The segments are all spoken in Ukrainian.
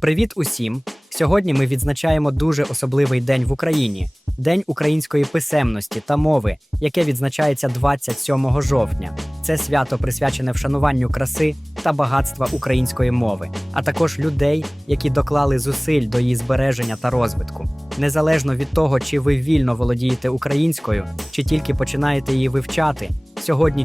Привіт усім! Сьогодні ми відзначаємо дуже особливий день в Україні День української писемності та мови, яке відзначається 27 жовтня. Це свято присвячене вшануванню краси та багатства української мови, а також людей, які доклали зусиль до її збереження та розвитку. Незалежно від того, чи ви вільно володієте українською, чи тільки починаєте її вивчати, сьогодні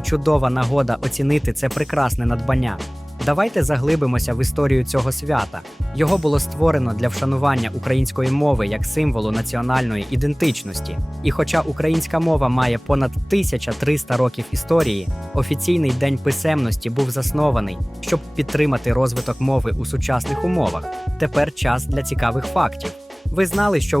чудова нагода оцінити це прекрасне надбання. Давайте заглибимося в історію цього свята. Його було створено для вшанування української мови як символу національної ідентичності. І хоча українська мова має понад 1300 років історії, офіційний день писемності був заснований, щоб підтримати розвиток мови у сучасних умовах. Тепер час для цікавих фактів. Ви знали, що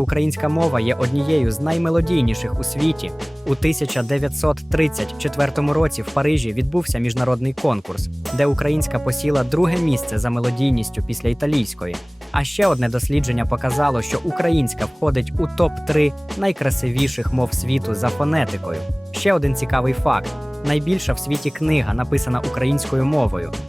українська мова є однією з наймелодійніших у світі. У 1934 році в Парижі відбувся міжнародний конкурс, де українська посіла друге місце за мелодійністю після італійської. А ще одне дослідження показало, що українська входить у топ-3 найкрасивіших мов світу за фонетикою. Ще один цікавий факт: найбільша в світі книга, написана українською мовою,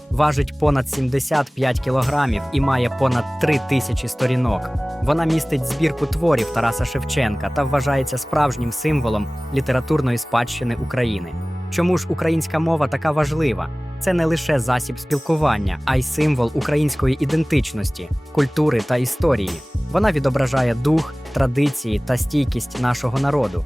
важить понад 75 кілограмів і має понад 3 тисячі сторінок. Вона містить збірку творів Тараса Шевченка та вважається справжнім символом літературної спадщини України. Чому ж українська мова така важлива? Це не лише засіб спілкування, а й символ української ідентичності, культури та історії. Вона відображає дух, традиції та стійкість нашого народу.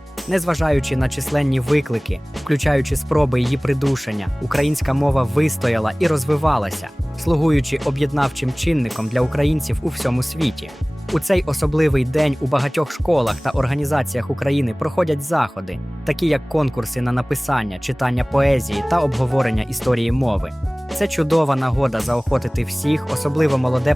Незважаючи на численні виклики, включаючи спроби її придушення, українська мова вистояла і розвивалася, слугуючи об'єднавчим чинником для українців у всьому світі. У цей особливий день у багатьох школах та організаціях України проходять заходи, такі як конкурси на написання, читання поезії та обговорення історії мови. Це чудова нагода заохотити всіх, особливо молоде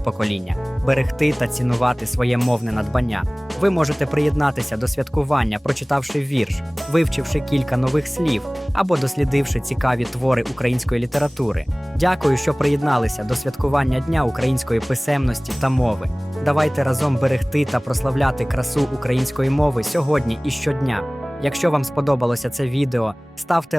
покоління, берегти та цінувати своє мовне надбання. Ви можете приєднатися до святкування, прочитавши вірш, вивчивши кілька нових слів або дослідивши цікаві твори української літератури. Дякую, що приєдналися до святкування Дня української писемності та мови. Давайте разом берегти та прославляти красу української мови сьогодні і щодня. Якщо вам сподобалося це відео, ставте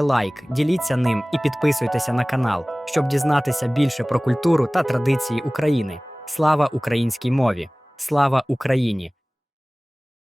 лайк, діліться ним і підписуйтеся на канал, щоб дізнатися більше про культуру та традиції України. Слава українській мові! Слава Україні!